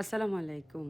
আসসালামু আলাইকুম।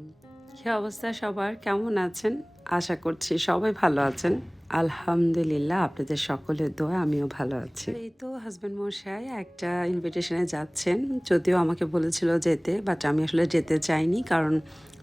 কী অবস্থা সবার? কেমন আছেন? আশা করছি সবাই ভালো আছেন। আলহামদুলিল্লাহ, আপনাদের সকলের দোয়া, আমিও ভালো আছি। এই তো হাজব্যান্ড মশাই, একটা ইনভিটেশনে যাচ্ছেন। যদিও আমাকে বলেছিল যেতে বাট আমি আসলে যেতে চাইনি কারণ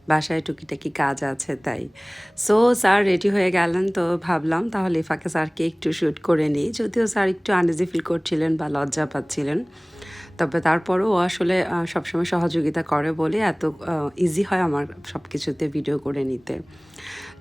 বাসায় টুকিটাকি কাজ আছে তাই। সো স্যার রেডি হয়ে গেলেন তো ভাবলাম, তাহলে ফাঁকে স্যারকে একটু শ্যুট করে নিই। যদিও স্যার একটু আনইজি ফিল করছিলেন বা লজ্জা পাচ্ছিলেন। তবে তারপরও ও আসলে সবসময় সহযোগিতা করে বলে এত ইজি হয় আমার সব কিছুতে ভিডিও করে নিতে।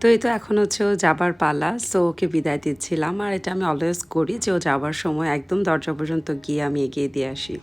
তো এই তো এখন হচ্ছে ও যাবার পালা সো ওকে বিদায় দিচ্ছিলাম। আর এটা আমি অলওয়েজ করি যে ও যাবার সময় একদম দরজা পর্যন্ত গিয়ে আমি এগিয়ে দিয়ে আসি।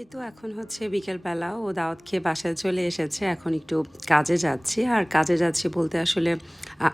এই তো এখন হচ্ছে বিকেলবেলা ও দাওয়াত খেয়ে বাসায় চলে এসেছে। এখন একটু কাজে যাচ্ছি। আর কাজে যাচ্ছি বলতে আসলে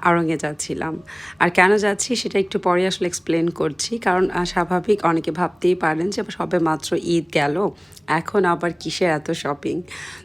আরঙ্গে যাচ্ছিলাম। আর কেন যাচ্ছি সেটা একটু পরে আসলে এক্সপ্লেন করছি। কারণ স্বাভাবিক অনেকে ভাবতেই পারেন যে সবে মাত্র ঈদ গেল। এখন আবার কিসের এত শপিং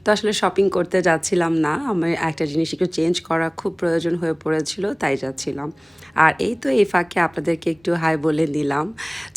তো আসলে শপিং করতে যাচ্ছিলাম না। আমার একটা জিনিস একটু চেঞ্জ করা খুব প্রয়োজন হয়ে পড়েছিল, তাই যাচ্ছিলাম। আর এই তো এই ফাঁকে আপনাদেরকে একটু হাই বলে দিলাম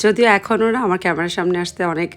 যদিও এখনও না, আমার ক্যামেরার সামনে আসতে অনেক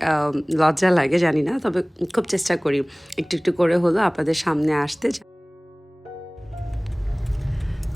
লজ্জা লাগে, জানি না। তবে খুব চেষ্টা করি, একটু একটু করে হলো আপনাদের সামনে আসতে।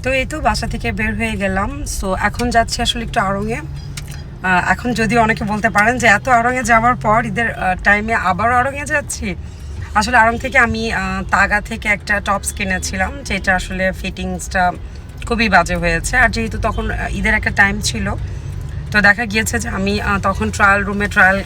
তো এই তো বাসা থেকে বের হয়ে গেলাম। সো এখন যাচ্ছি আসলে একটু আড়ঙে। এখন যদি অনেকে বলতে পারেন যে এত আড়ঙে যাওয়ার পর ঈদের টাইমে আবার আড়ঙে যাচ্ছি। আসলে আড়ং থেকে আমি তাগা থেকে একটা টপস কিনেছিলাম, যেটা আসলে ফিটিংসটা খুবই বাজে হয়েছে। আর যেহেতু তখন ঈদের একটা টাইম ছিল, তো দেখা গিয়েছে যে আমি তখন ট্রায়াল রুমে ট্রায়াল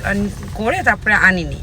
করে তারপরে আনিনি।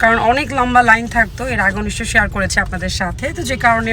কারণ অনেক লম্বা লাইন থাকতো, এর আগে নিশ্চয় শেয়ার করেছি আপনাদের সাথে। তো যে কারণে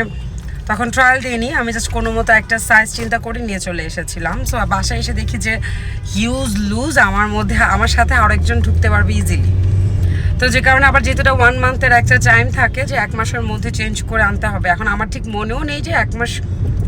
তখন ট্রায়াল দিইনি আমি জাস্ট কোনো মতো একটা সাইজ চিন্তা করে নিয়ে চলে এসেছিলাম। সো বাসায় এসে দেখি যে হিউজ লুজ আমার মধ্যে, আমার সাথে আরেকজন ঢুকতে পারবে ইজিলি তো যে কারণে আবার যেহেতু ওয়ান মান্থের একটা টাইম থাকে, যে এক মাসের মধ্যে চেঞ্জ করে আনতে হবে। এখন আমার ঠিক মনেও নেই যে এক মাস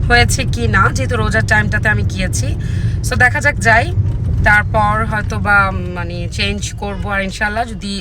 হয়েছে কি না, যেহেতু রোজার টাইমটাতে আমি গিয়েছি। সো দেখা যাক, যাই। তারপর হয়তো বা মানে চেঞ্জ করব। আর ইনশাল্লাহ যদি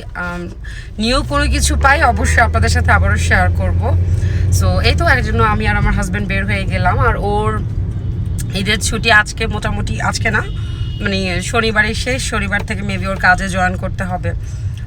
নিউ কোনো কিছু পাই, অবশ্যই আপনাদের সাথে আবারও শেয়ার করব। সো এই তো এর জন্য আমি আর আমার হাজব্যান্ড বের হয়ে গেলাম। আর ওর ঈদের ছুটি আজকে মোটামুটি, আজকে না মানে শনিবারের শেষ। শনিবার থেকে মেবি ওর কাজে জয়েন করতে হবে।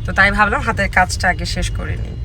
তো তাই ভাবলাম হাতের কাজটা আগে শেষ করে নিই।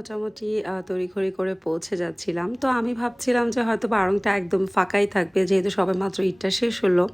মোটামুটি তড়িঘড়ি করে পৌঁছে যাচ্ছিলাম। তো আমি ভাবছিলাম যে হয়তো বা আড়ংটা একদম ফাঁকাই থাকবে, যেহেতু সবে মাত্র ইটটা শেষ হলো।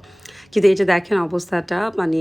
কিন্তু এটা দেখেন অবস্থাটা মানে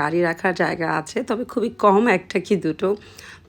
গাড়ি রাখার জায়গা আছে, তবে খুবই কম একটা কি দুটো।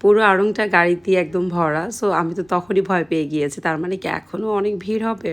পুরো আড়ংটা গাড়ি দিয়ে একদম ভরা সো আমি তো তখনই ভয় পেয়ে গিয়েছি। তার মানে কি এখনও অনেক ভিড় হবে?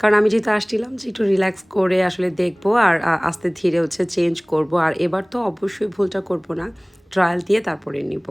কারণ আমি যেহেতু আসছিলাম যে একটু রিল্যাক্স করে আসলে দেখব, আর আস্তে ধীরে হচ্ছে চেঞ্জ করব। আর এবার তো অবশ্যই ভুলটা করব না। ট্রায়াল দিয়ে তারপরে নিব।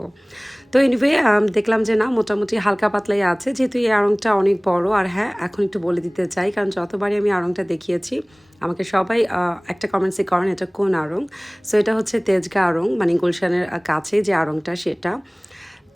তো এনিওয়ে দেখলাম যে না, মোটামুটি হালকা পাতলাই আছে, যেহেতু এই আরংটা অনেক বড়। আর হ্যাঁ এখন একটু বলে দিতে চাই, কারণ যতবারই আমি আরংটা দেখিয়েছি, আমাকে সবাই একটা কমেন্টসে করেন, এটা কোন আরং সো এটা হচ্ছে তেজগা আরং মানে গুলশানের কাছে যে আরংটা সেটা।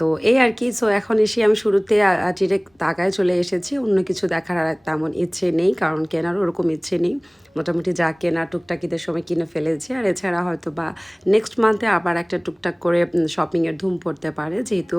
তো এই আর কি সো এখন এসে আমি শুরুতে ডিরেক্ট তাকায় চলে এসেছি, অন্য কিছু দেখার আর তেমন ইচ্ছে নেই, কারণ কেনার ওরকম ইচ্ছে নেই। মোটামুটি যা কেনা টুকটাকিদের সময় কিনে ফেলেছি, আর এছাড়া হয়তো বা নেক্সট মান্থে আবার একটা টুকটাক করে শপিংয়ের ধুম পড়তে পারে, যেহেতু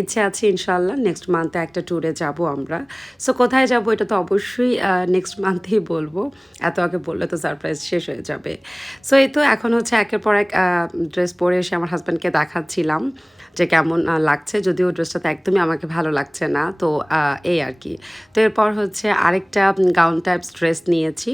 ইচ্ছে আছে ইনশাল্লাহ নেক্সট মান্থে একটা ট্যুরে যাব আমরা। সো কোথায় যাব এটা তো অবশ্যই নেক্সট মান্থেই বলব, এত আগে বললে তো সারপ্রাইজ শেষ হয়ে যাবে। সো এই তো এখন হচ্ছে একের পর এক ড্রেস পরে এসে আমার হাজব্যান্ডকে দেখাচ্ছিলাম। যে কেমন লাগছে, যদিও ড্রেসটাতে একদমই আমাকে ভালো লাগছে না, তো এই আর কি। তো এরপর হচ্ছে আরেকটা গাউন টাইপস ড্রেস নিয়েছি।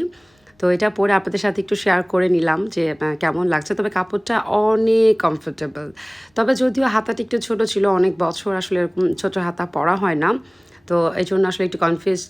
তো এটা পরে আপনাদের সাথে একটু শেয়ার করে নিলাম যে কেমন লাগছে। তবে কাপড়টা অনেক কমফোর্টেবল তবে যদিও হাতাটা একটু ছোট ছিল, অনেক বছর আসলে এরকম ছোটো হাতা পরা হয় না, তো এই জন্য আসলে একটু কনফিউজ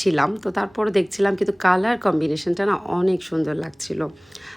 ছিলাম। তো তারপরে দেখছিলাম কিন্তু কালার কম্বিনেশনটা না অনেক সুন্দর লাগছিল।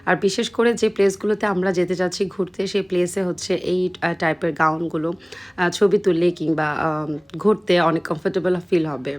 আর বিশেষ করে যে প্লেসগুলোতে আমরা যেতে যাচ্ছি ঘুরতে, সেই প্লেসে হচ্ছে এই টাইপের গাউনগুলো ছবি তুললে কিংবা ঘুরতে অনেক কমফোর্টেবল ফিল হবে।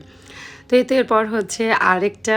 তো এতে এরপর হচ্ছে আরেকটা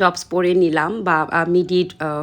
টপস পরে নিলাম বা মিডি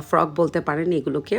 ফ্রক বলতে পারেন এগুলোকে।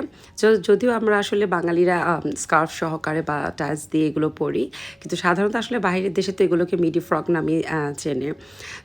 যদিও আমরা আসলে বাঙালিরা স্কার্ফ সহকারে বা টাইলস দিয়ে এগুলো পরি, কিন্তু সাধারণত আসলে বাইরের দেশে তো এগুলোকে মিডি ফ্রক নামে চেনে।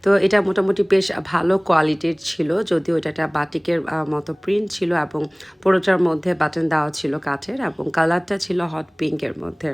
তো এটা মোটামুটি বেশ ভালো কোয়ালিটির ছিল, যদিও এটা একটা বাটিকের মতো প্রিন্ট ছিল এবং পুরোটার মধ্যে বাটন দেওয়া ছিল কাঠের এবং কালারটা ছিল হট পিঙ্কের মধ্যে।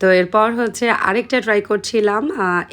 তো এরপর হচ্ছে আরেকটা ট্রাই করছিলাম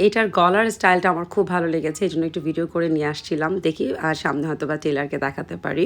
এটার গলার স্টাইলটা আমার খুব ভালো লেগেছে, এই জন্য একটু ভিডিও করে নিয়ে আসছিলাম, দেখি আর সামনে হয়তো বা টেলারকে দেখাতে পারি।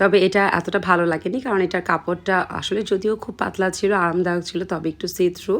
তবে এটা এতটা ভালো লাগেনি, কারণ এটার কাপড়টা আসলে যদিও খুব পাতলা ছিল, আরামদায়ক ছিল, তবে একটু সি থ্রু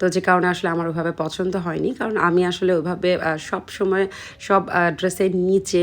তো যে কারণে আসলে আমার ওভাবে পছন্দ হয়নি, কারণ আমি আসলে ওভাবে সব সময় সব ড্রেসের নিচে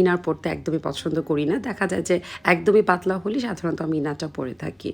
ইনার পরতে একদমই পছন্দ করি না। দেখা যায় যে একদমই পাতলা হলে সাধারণত আমি ইনারটা পরে থাকি।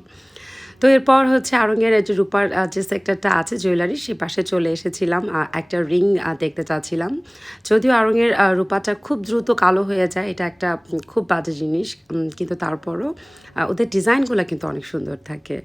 তো এরপর হচ্ছে আরঙ্গের যে রূপার যে সেক্টরটা আছে জুয়েলারি সে পাশে চলে এসেছিলাম একটা রিং দেখতে চাচ্ছিলাম। যদিও আরঙ্গের রূপাটা খুব দ্রুত কালো হয়ে যায়, এটা একটা খুব বাজে জিনিস কিন্তু তারপরও ওদের ডিজাইনগুলো কিন্তু অনেক সুন্দর থাকে।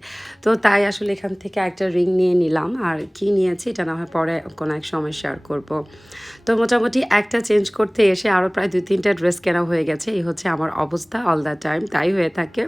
তো তাই আসলে এখান থেকে একটা রিং নিয়ে নিলাম, আর কি নিয়েছি এটা না হয় পরে কোনো এক সময় শেয়ার করব। তো মোটামুটি একটা চেঞ্জ করতে এসে আরও প্রায় দুই তিনটা ড্রেস কেনা হয়ে গেছে, এই হচ্ছে আমার অবস্থা অল দ্য টাইম তাই হয়ে থাকে।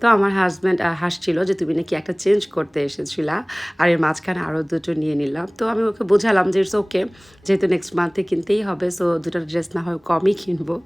তো আমার হাজব্যান্ড হাসছিল যে তুমি নাকি একটা চেঞ্জ করতে এসেছিলা। আর এর মাঝখানে আরও দুটো নিয়ে নিলাম। তো আমি ওকে বোঝালাম যে ইটস ওকে যেহেতু নেক্সট মান্থে কিনতেই হবে সো দুটো ড্রেস না হয় কমই কিনবো।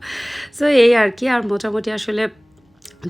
সো এই আর কি, আর মোটামুটি আসলে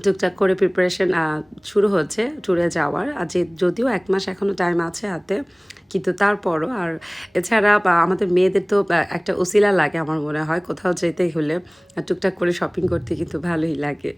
টুকটাক করে প্রিপারেশন শুরু হচ্ছে ট্যুরে যাওয়ার। আর যে, যদিও এক মাস এখনও টাইম আছে হাতে কিন্তু তারপরও আর এছাড়া আমাদের মেয়েদের তো একটা ওসিলা লাগে আমার মনে হয়। কোথাও যেতে হলে টুকটাক করে শপিং করতে কিন্তু ভালোই লাগে।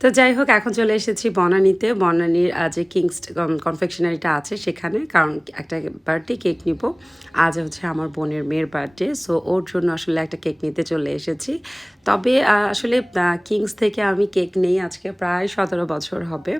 তো যাই হোক, এখন চলে এসেছি বনানীতে। বনানীর যে কিংস কনফেকশনারিটা আছে সেখানে। কারণ একটা বার্থডে কেক নিব। আজ হচ্ছে আমার বোনের মেয়ের বার্থডে সো ওর জন্য আসলে একটা কেক নিতে চলে এসেছি। তবে আসলে কিংস থেকে আমি কেক নেই। আজকে প্রায় সতেরো বছর হবে।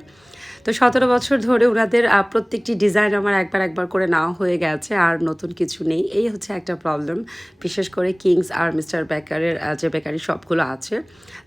তো সতেরো বছর ধরে ওনাদের প্রত্যেকটি ডিজাইন আমার একবার একবার করে নেওয়া হয়ে গেছে, আর নতুন কিছু নেই। এই হচ্ছে একটা প্রবলেম বিশেষ করে কিংস আর মিস্টার বেকারের যে বেকারি শপগুলো আছে।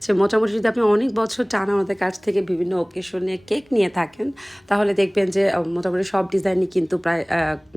যে মোটামুটি যদি আপনি অনেক বছর টানা আমাদের কাছ থেকে বিভিন্ন ওকেশনে কেক নিয়ে থাকেন, তাহলে দেখবেন যে মোটামুটি সব ডিজাইনই কিন্তু প্রায়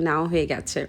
নেওয়া হয়ে গেছে।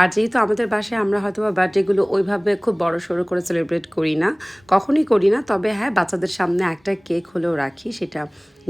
আর যেহেতু আমাদের বাসায় আমরা হয়তো বা বার্থডেগুলো ওইভাবে খুব বড় সড়ো করে সেলিব্রেট করি না, কখনই করি না, তবে হ্যাঁ বাচ্চাদের সামনে একটা কেক হলেও রাখি, সেটা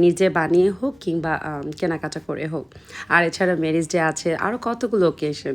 নিজে বানিয়ে হোক কিংবা কেনাকাটা করে হোক। আর এছাড়া ম্যারেজ ডে আছে আরও কতগুলো ওকেশন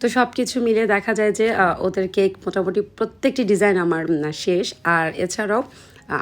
তো সব কিছু মিলে দেখা যায় যে ওদের কেক মোটামুটি প্রত্যেকটি ডিজাইন আমার শেষ। আর এছাড়াও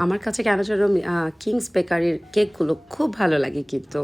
আমার কাছে কেন যেন কিংস বেকারির কেকগুলো খুব ভালো লাগে কিন্তু।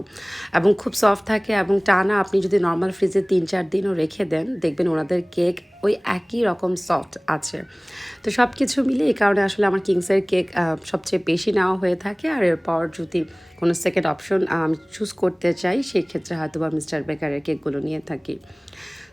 এবং খুব সফট থাকে এবং টানা আপনি যদি নর্মাল ফ্রিজে তিন চার দিনও রেখে দেন, দেখবেন ওনাদের কেক ওই একই রকম সফট আছে। তো সব কিছু মিলে এই কারণে আসলে আমার কিংসের কেক সবচেয়ে বেশি নেওয়া হয়ে থাকে। আর এরপর যদি কোনো সেকেন্ড অপশন আমি চুজ করতে চাই, সেই ক্ষেত্রে হয়তো বা মিস্টার বেকারের কেকগুলো নিয়ে থাকি।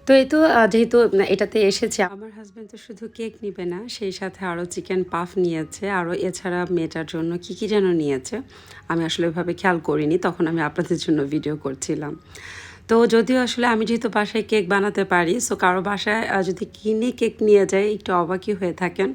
তো এই তো যেহেতু এটাতে এসেছে, আমার হাজব্যান্ড তো শুধু কেক নিবে না, সেই সাথে আরও চিকেন পাফ নিয়েছে আরও এছাড়া মেয়েটার জন্য কী কী যেন নিয়েছে, আমি আসলে ওইভাবে খেয়াল করিনি, তখন আমি আপনাদের জন্য ভিডিও করছিলাম। তো যদিও আসলে আমি যেহেতু বাসায় কেক বানাতে পারি সো কারও বাসায় যদি কিনে কেক নিয়ে যায় একটু অবাকই হয়ে থাকেন।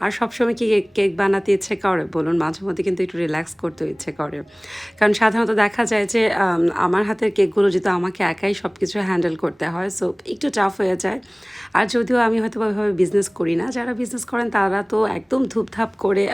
আর সবসময় কি কেক- বানাতে ইচ্ছে করে? বলুন, মাঝে মধ্যে কিন্তু একটু রিল্যাক্স করতে ইচ্ছে করে। কারণ সাধারণত দেখা যায় যে আমার হাতের কেকগুলো যেহেতু আমাকে একাই সব কিছু হ্যান্ডেল করতে হয় সো একটু টাফ হয়ে যায়। আর যদিও আমি হয়তো ওইভাবে বিজনেস করি না, যারা বিজনেস করেন তারা তো একদম ধূপধাপ করে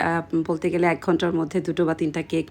বলতে গেলে এক ঘণ্টার মধ্যে দুটো বা তিনটা কেক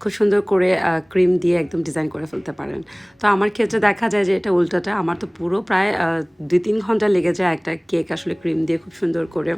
খুব সুন্দর করে ক্রিম দিয়ে একদম ডিজাইন করে ফেলতে পারেন। তো আমার ক্ষেত্রে দেখা যায় যে এটা উল্টাটা। আমার তো পুরো প্রায় দুই তিন ঘণ্টা লেগে যায় একটা কেক আসলে ক্রিম দিয়ে খুব সুন্দর করে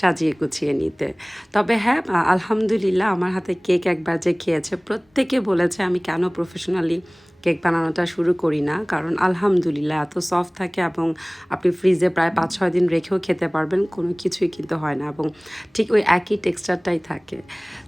সাজিয়ে গুছিয়ে নিতে। তবে হ্যাঁ আলহামদুলিল্লাহ আমার হাতে কেক একবার যে খেয়েছে, প্রত্যেকে বলেছে আমি কেন প্রফেশনালি কেক বানানোটা শুরু করি না। কারণ আলহামদুলিল্লাহ এত সফট থাকে এবং আপনি ফ্রিজে প্রায় পাঁচ ছয় দিন রেখেও খেতে পারবেন, কোনো কিছুই কিন্তু হয় না এবং ঠিক ওই একই টেক্সচারটাই থাকে।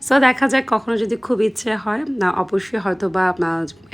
সো দেখা যাক কখনো যদি খুব ইচ্ছে হয়, না, অবশ্যই হয়তো বা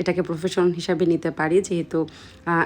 এটাকে প্রফেশন হিসাবে নিতে পারি। যেহেতু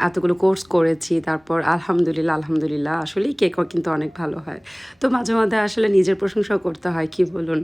এতগুলো কোর্স করেছি, তারপর আলহামদুলিল্লাহ আলহামদুলিল্লাহ আসলেই কেকও কিন্তু অনেক ভালো হয়। তো মাঝে মাঝে আসলে নিজের প্রশংসা করতে হয়, কি বলুন?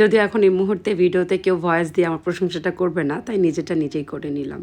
যদি এখন এই মুহূর্তে ভিডিওতে কেউ ভয়েস দিয়ে আমার প্রশংসাটা করবে না, তাই নিজেটা নিজেই করে নিলাম।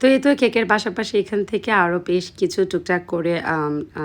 তো এই তো কেকের পাশাপাশি এখান থেকে আরও বেশ কিছু টুকটাক করে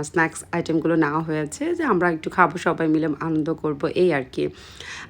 স্ন্যাক্স আইটেমগুলো নেওয়া হয়েছে যে আমরা একটু খাব, সবাই মিলে আনন্দ করব, এই আর কি।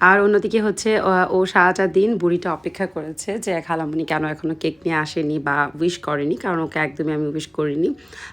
আর অন্যদিকে হচ্ছে ও সারাটা দিন বুড়িটা অপেক্ষা করেছে যে খালামুনি কেন এখনও কেক নিয়ে আসেনি বা উইশ করেনি? কারণ ওকে একদমই আমি উইশ করিনি।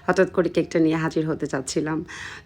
হঠাৎ করে কেকটা নিয়ে হাজির হতে চাচ্ছিলাম।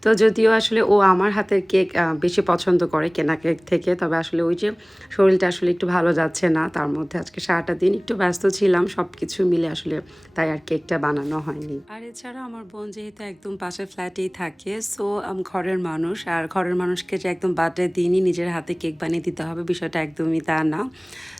তো যদিও আসলে ও আমার হাতের কেক বেশি পছন্দ করে কেনা কেক থেকে, তবে আসলে ওই যে শরীরটা আসলে একটু ভালো যাচ্ছে না, তার মধ্যে আজকে সারাটা দিন একটু ব্যস্ত ছিলাম সব কিছু মিলে আসলে তাই আর কেকটা বানানো হয়নি। আর এছাড়া আমার বোন যেহেতু একদম পাশের ফ্ল্যাটেই থাকে সো ঘরের মানুষ। আর ঘরের মানুষকে যে একদম বাদে দিনই নিজের হাতে কেক বানিয়ে দিতে হবে বিষয়টা একদমই তা না।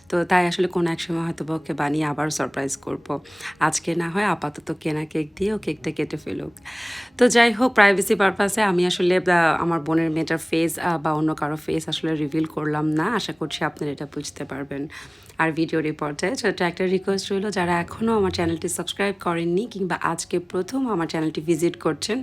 তো তাই আসলে কোনো এক সময় হয়তো বা ওকে বানিয়ে আবার সারপ্রাইজ করব। আজকে না হয় আপাতত কেনা কেক দিয়ে ও কেকটা কেটে ফেলুক। তো যাই হোক প্রাইভেসি পারপাসে আমি আসলে আমার বোনের মেয়েটার ফেস বা অন্য কারও ফেস আসলে রিভিল করলাম না। আশা করছি আপনারা এটা বুঝতে পারবেন। আর ভিডিও রিপোর্টে ছোট একটা রিকোয়েস্ট রইল, যারা এখনও আমার চ্যানেলটি সাবস্ক্রাইব করেননি কিংবা আজকে প্রথম আমার চ্যানেলটি ভিজিট করছেন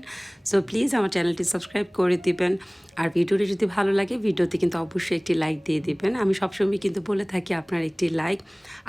সো প্লিজ আমার চ্যানেলটি সাবস্ক্রাইব করে দিবেন। আর ভিডিওটি যদি ভালো লাগে, ভিডিওতে কিন্তু অবশ্যই একটি লাইক দিয়ে দিবেন। আমি সবসময় কিন্তু বলে থাকি, আপনার একটি লাইক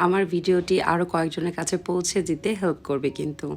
আমার ভিডিওটি আরও কয়েকজনের কাছে পৌঁছে দিতে হেল্প করবে কিন্তু।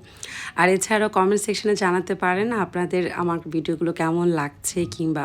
আর এছাড়াও কমেন্ট সেকশনে জানাতে পারেন আপনাদের আমার ভিডিওগুলো কেমন লাগছে কিংবা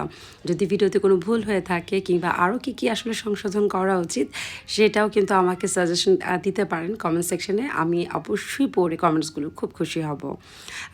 যদি ভিডিওতে কোনো ভুল হয়ে থাকে কিংবা আরও কী কী আসলে সংশোধন করা উচিত, সেটাও কিন্তু আমাকে সাজেশন দিতে পারেন কমেন্ট সেকশনে আমি অবশ্যই পড়ে কমেন্টসগুলো খুব খুশি হব।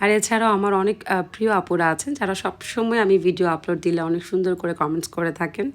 আর এছাড়াও আমার অনেক প্রিয় আপুরা আছেন, যারা সবসময় আমি ভিডিও আপলোড দিলে অনেক সুন্দর করে কমেন্টস করে থাকেন।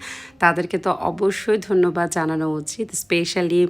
তাদেরকে তো অবশ্যই ধন্যবাদ জানানো উচিত। স্পেশালি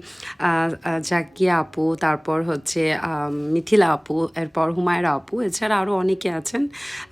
জাকিয়া আপু, তারপর হচ্ছে মিথিলা আপু, এরপর হুমায়রা আপু, এছাড়া আরও অনেকে আছেন।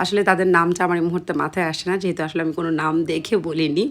আসলে তাদের নামটা আমার এই মুহূর্তে মাথায় আসে না, যেহেতু আসলে আমি কোনো নাম দেখে বলিনি।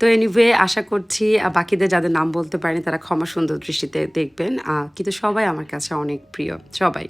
তো এনিওয়ে আশা করছি বাকিদের যাদের নাম বলতে পারিনি, তারা ক্ষমা সুন্দর দৃষ্টিতে দেখবেন। কিন্তু সবাই আমার কাছে অনেক প্রিয়, সবাই।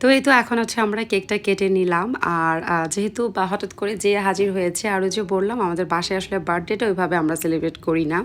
তো এই তো এখন হচ্ছে আমরা কেকটা কেটে নিলাম। আর যেহেতু বা হঠাৎ করে যে হাজির হয়েছে আরও যে বললাম, আমাদের বাসায় আসলে বার্থডেটা ওইভাবে আমরা সেলিব্রেট করি না।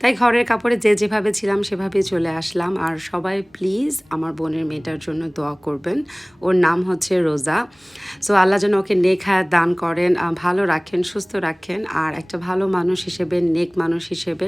তাই ঘরের কাপড়ে যে যেভাবে ছিলাম, সেভাবেই চলে আসলাম। আর সবাই প্লিজ আমার বোনের মেয়েটার জন্য দোয়া করবেন। ওর নাম হচ্ছে রোজা। সো আল্লাহ যেন ওকে নেক হায়াত দান করেন ভালো রাখেন, সুস্থ রাখেন। আর একটা ভালো মানুষ হিসেবে, নেক মানুষ হিসেবে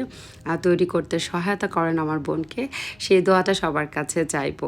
তৈরি করতে সহায়তা করেন আমার বোনকে। সেই দোয়াটা সবার কাছে চাইব।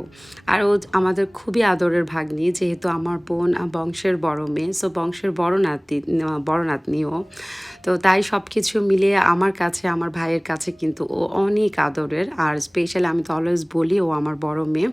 আর ও আমাদের খুবই আদরের ভাগ্নি, যেহেতু আমার বোন বংশের বড় মেয়ে। সো বংশের বড় নাতি বড় নাতনিও। তো তাই সব কিছু মিলিয়ে আমার কাছে, আমার ভাইয়ের কাছে কিন্তু ও অনেক আদরের। আর স্পেশালি আমি তো অলওয়েজ বলি, ও আমার বড় মেয়ে।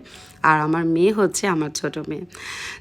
আর আমার মেয়ে হচ্ছে আমার ছোট মেয়ে।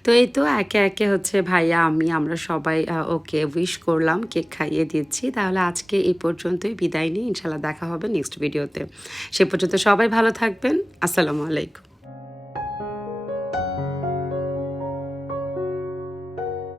তো এই তো একে একে হচ্ছে ভাইয়া, আমি, আমরা সবাই ওকে উইশ করলাম, কেক খাইয়ে দিচ্ছি। তাহলে আজকে এই পর্যন্তই বিদায় নিই। ইনশাল্লাহ দেখা হবে নেক্সট ভিডিওতে সে পর্যন্ত সবাই ভালো থাকবেন। আসসালামু আলাইকুম।